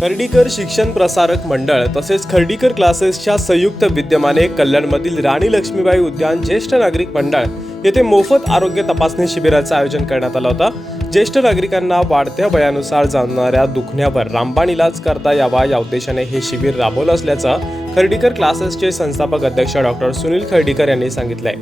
खर्डीकर शिक्षण प्रसारक मंडळ तसेच खर्डीकर क्लासेसच्या संयुक्त विद्यमाने कल्याणमधील राणी लक्ष्मीबाई उद्यान ज्येष्ठ नागरिक मंडळ येथे मोफत आरोग्य तपासणी शिबिराचं आयोजन करण्यात आलं होतं. ज्येष्ठ नागरिकांना वाढत्या वयानुसार जाणणाऱ्या दुखण्यावर रामबाण इलाज करता यावा या उद्देशाने हे शिबिर राबवलं असल्याचं खर्डीकर क्लासेसचे संस्थापक अध्यक्ष डॉक्टर सुनील खर्डीकर यांनी सांगितलंय.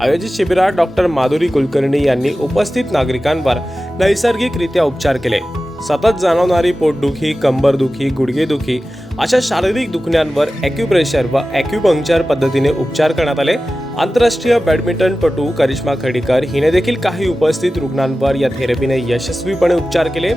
आयोजित शिबिरात डॉक्टर माधुरी कुलकर्णी यांनी उपस्थित नागरिकांवर नैसर्गिकरित्या उपचार केले. सतत जाणवणारी पोटदुखी कंबरदुखी गुडघेदुखी अशा शारीरिक दुखण्यांवर ॲक्युप्रेशर व ॲक्युपंक्चर पद्धतीने उपचार करण्यात आले. आंतरराष्ट्रीय बॅडमिंटनपटू करिश्मा खडीकर हिने देखील काही उपस्थित रुग्णांवर या थेरपीने यशस्वीपणे उपचार केले.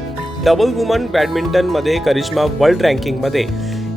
डबल वुमन बॅडमिंटनमध्ये करिश्मा वर्ल्ड रँकिंगमध्ये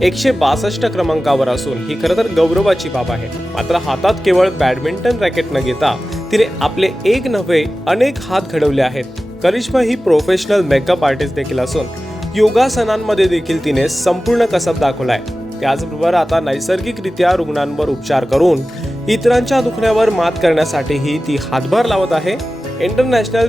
एकशे बासष्ट क्रमांकावर असून ही खरं तर गौरवाची बाब आहे. मात्र हातात केवळ बॅडमिंटन रॅकेट न घेता तिने आपले एक नव्हे अनेक हात घडवले आहेत. करिश्मा ही प्रोफेशनल मेकअप आर्टिस्ट देखील असून योगासनांमध्ये देखील तिने संपूर्ण कसब दाखवला आहे त्याचबरोबर आता नैसर्गिकरित्या रुग्णांवर उपचार करून इतरांच्या दुखण्यावर मात करण्यासाठीही ती हातभार लावत आहे. इंटरनॅशनल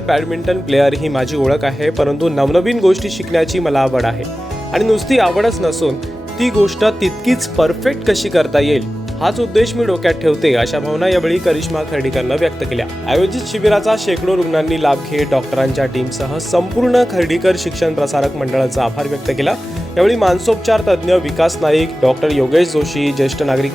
बॅडमिंटन प्लेअर ही माझी ओळख आहे परंतु नवनवीन गोष्टी शिकण्याची मला आवड आहे. आणि नुसती आवडच नसून ती गोष्ट तितकीच परफेक्ट कशी करता येईल हाच उद्देश मी डोक्यात ठेवते अशा भावना यावेळी करिश्मा खर्डीकरनं व्यक्त केल्या. आयोजित शिबिराचा शेकडो रुग्णांनी लाभ घेत डॉक्टरांच्या टीमसह संपूर्ण खर्डीकर शिक्षण प्रसारक मंडळाचा आभार व्यक्त केला. यावेळी मानसोपचार तज्ज्ञ विकास नाईक डॉक्टर योगेश जोशी ज्येष्ठ नागरिक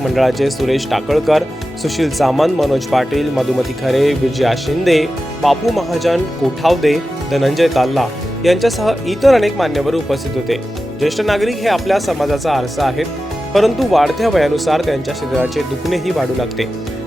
मंडळाचे सुरेश टाकळकर सुशील सामंत मनोज पाटील मधुमती खरे विजया शिंदे बापू महाजन कोठावदे धनंजय ताल्ला यांच्यासह इतर अनेक मान्यवर उपस्थित होते. ज्येष्ठ नागरिक हे आपल्या समाजाचा आरसा आहेत. परंतु वाढत्या वयानुसार त्यांच्या शरीराचे दुखणेही वाढू लागते.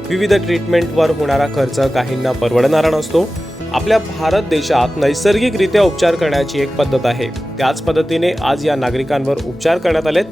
विविध ट्रीटमेंटवर होणारा खर्च काहींना परवडणारा नसतो. आपल्या भारत देशात नैसर्गिकरित्या उपचार करण्याची एक पद्धत आहे. त्याच पद्धतीने आज या नागरिकांवर उपचार करण्यात आलेत.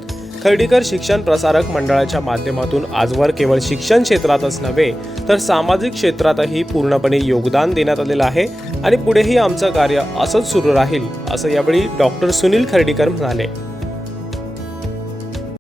खर्डीकर शिक्षण प्रसारक मंडळाच्या माध्यमातून आजवर केवळ शिक्षण क्षेत्रातच नव्हे तर सामाजिक क्षेत्रातही पूर्णपणे योगदान देण्यात आलेलं आहे आणि पुढेही आमचं कार्य असंच सुरू राहील असं यावेळी डॉक्टर सुनील खर्डीकर म्हणाले.